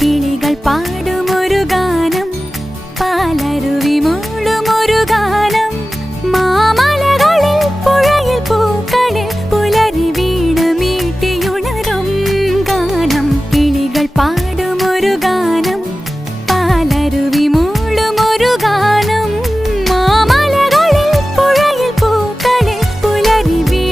கிளிகள் பாடும்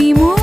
mimpimu